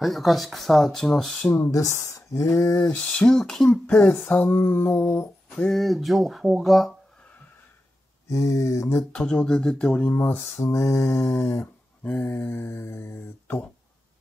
はい、明石クサーチのシンです。えー、習近平さんの、えー、情報が、えー、ネット上で出ておりますね。えーと、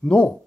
の、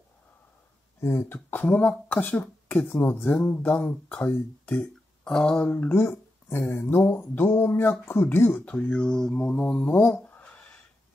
えーと、くも膜下出血の前段階である、えー、の動脈瘤というものの、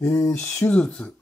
えー、手術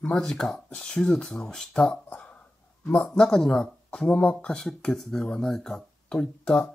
間近手術をした。ま、中にはくも膜下出血ではないかといった、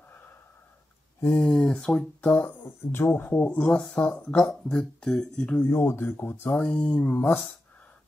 えー、そういった情報、噂が出ているようでございます。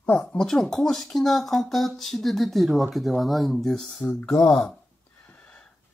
まあ、もちろん公式な形で出ているわけではないんですが、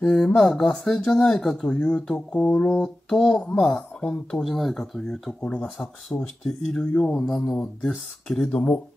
えー、まあ、ガセじゃないかというところと、まあ、本当じゃないかというところが錯綜しているようなのですけれども、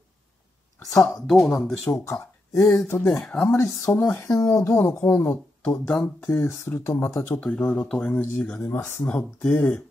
さあ、どうなんでしょうか？えーとね、あんまりその辺をどうのこうのと断定するとまたちょっといろいろと NG が出ますので、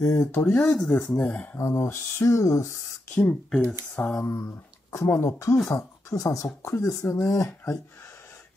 えー、とりあえずですね、あの、シュー近平さん、熊野プーさん、プーさんそっくりですよね。はい。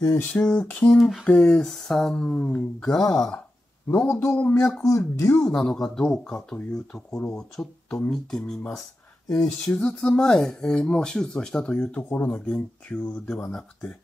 えー、習近平さんが、脳動脈瘤なのかどうかというところをちょっと見てみます。えー、手術前、えー、もう手術をしたというところの言及ではなくて、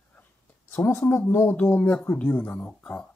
そもそも脳動脈瘤なのか、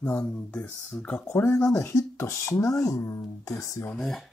なんですが、これがね、ヒットしないんですよね。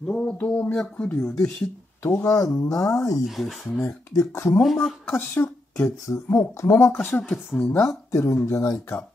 脳動脈瘤でヒットがないですね。で、くも膜下出血、もうくも膜下出血になってるんじゃないか。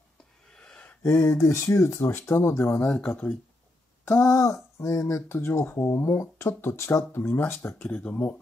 えー、で、手術をしたのではないかといったた、ねネット情報もちょっとちらっと見ましたけれども、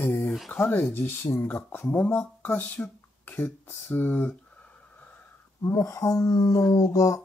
えー、彼自身がくも膜下出血も反応が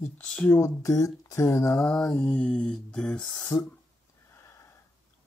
一応出てないです。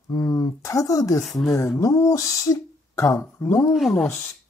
うん、ただですね、脳疾患、脳の疾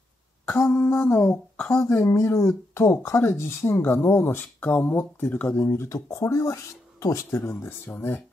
患なのかで見ると、彼自身が脳の疾患を持っているかで見ると、これはヒットしてるんですよね。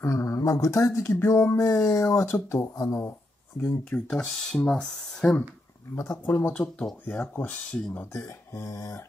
うん、まあ、具体的病名はちょっと、あの、言及いたしません。またこれもちょっとややこしいので、えー、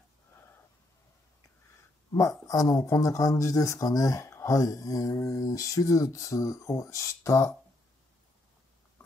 まあ、あの、こんな感じですかね。はい。えー、手術をした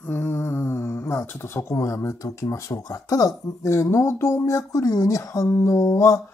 うーん、まあちょっとそこもやめておきましょうか。ただ、えー、脳動脈瘤に反応は、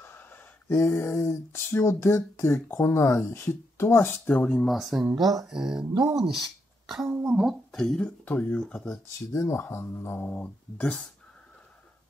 えー、一応出てこない、ヒットはしておりませんが、えー、脳に疾患を持っているという形での反応です。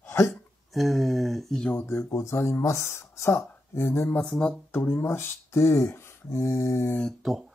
はい。えー、以上でございます。さあ、えー、年末になっておりまして、えーと、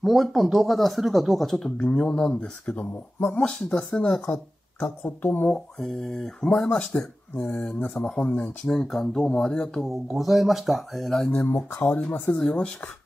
もう一本動画出せるかどうかちょっと微妙なんですけども、まあ、もし出せなかったことも、えー、踏まえまして、えー、皆様本年1年間どうもありがとうございました。えー、来年も変わりませずよろしく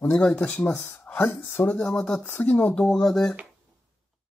お願いいたします。はい。それではまた次の動画で